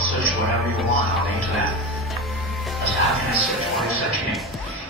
search whatever you want on the internet. I said, how can I search? What are you searching?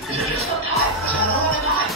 He said, just a type. I said, I don't want to type.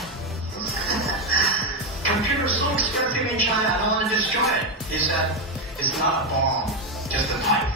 Computer's so expensive in China, I don't want to destroy it. He said, it's not a bomb, just a type.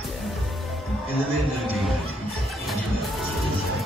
In the mid-1990s, internet was a threat.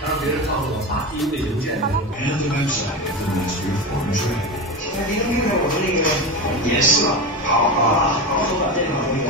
让别人告诉我发因为邮件 And the website of the Ministry of Foreign Trade. 那你能看看我的那个也是了，好好啊，好，我把电脑给你带回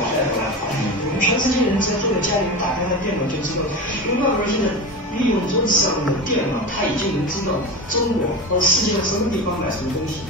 来。我们全世界人在坐在家里打开那电脑就知道，因为外国人现在利用桌子上的电脑，他已经能知道中国或者世界上什么地方买什么东西，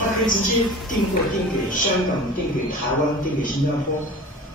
他可以直接订货订给香港、订给台湾、订给新加坡，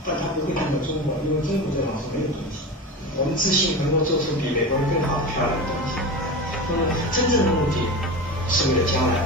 但他不会看到中国，因为中国在网上没有东西。我们自信能够做出比美国人更好漂亮的东西。那么真正的目的是为了将来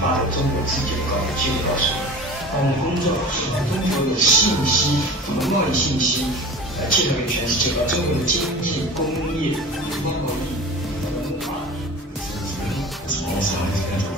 发展中国自己的高技术高水平。我们工作是把中国的信息和贸易信息来介绍给全世界的中国的经济工业文化是不是从上一次的时候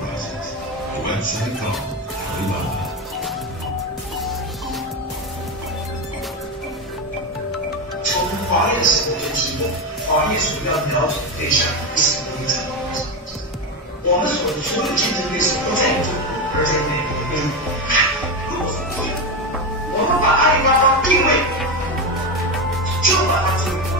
就提供华为所要了解的对象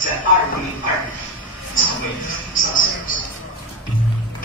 在二零零二年成为上市公司。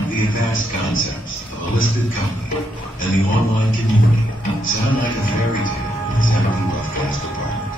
The advanced concepts of a listed company and the online community sound like a fairy tale in the Senator Broadcast Department.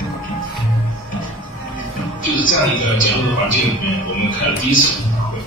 就是这样一个简陋的环境里面，我们开了第一次研讨会。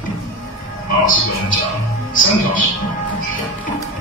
马老师给我们讲三个小时，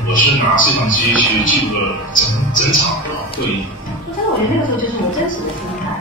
我是拿摄像机去记录了整整场的会议。所以我觉得那个时候就是我真实的心态，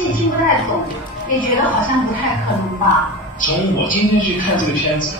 既听不太懂，也觉得好像不太可能吧。从我今天去看这个片子，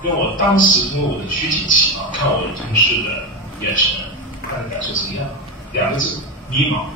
跟我当时通过我的躯体气啊，看我的同事的眼神，大家感受是一样的，两个字：迷茫。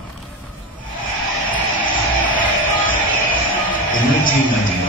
In 1999,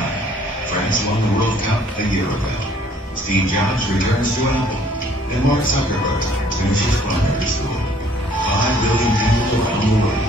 France won the World Cup a year ago. Steve Jobs returns to Apple, and Mark Zuckerberg finishes primary school. Five billion people around the world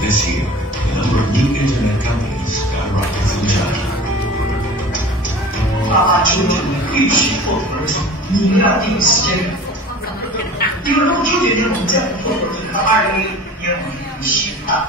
This year, the number of new internet companies skyrockets in China. 爸爸求求你们必须破土而出，你们要定时间表。因为如果九九年我们再不破土而出，到二零零年我们有希大。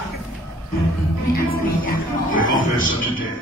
The office of today